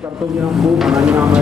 Kartovní rampu a na ní nám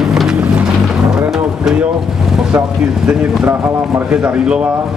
Renault Clio, posádky Zdeněk Dráhala, Markéta Rýdlová.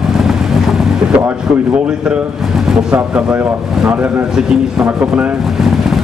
Je to Ačkový 2 litr, posádka zajela nádherné třetí místo na kopné.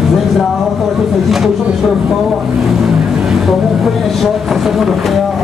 Zdeněk Dráhal to letos nejdřív zkoušel a tomu úplně nešlo, přesedl do Kia a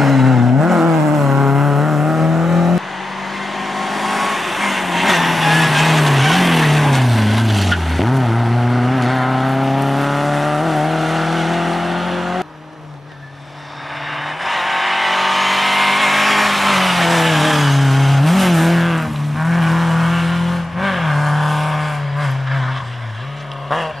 Uh-huh.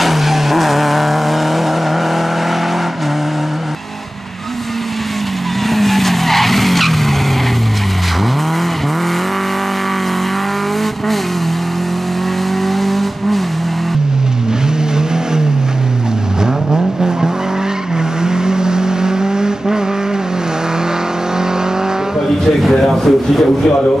Chladíček, která si určitě užila do.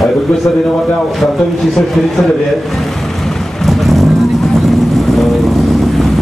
Ale pojďme se věnovat dál startovní číslo 49.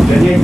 Zdeněk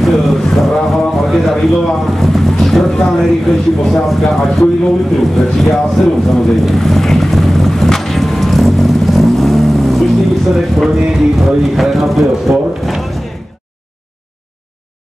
Zavráhala, Markéta Rýdlová, čtvrtá nejrychlejší posádka, ačkový dvou litrů, ve třídě A7 samozřejmě. Slušný výsledek pro něj i pro jejich Renault Sport.